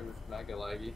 Maybe mega laggy.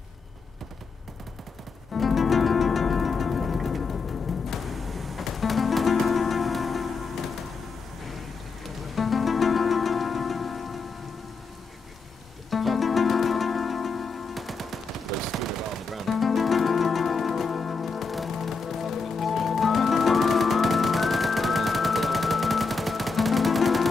They.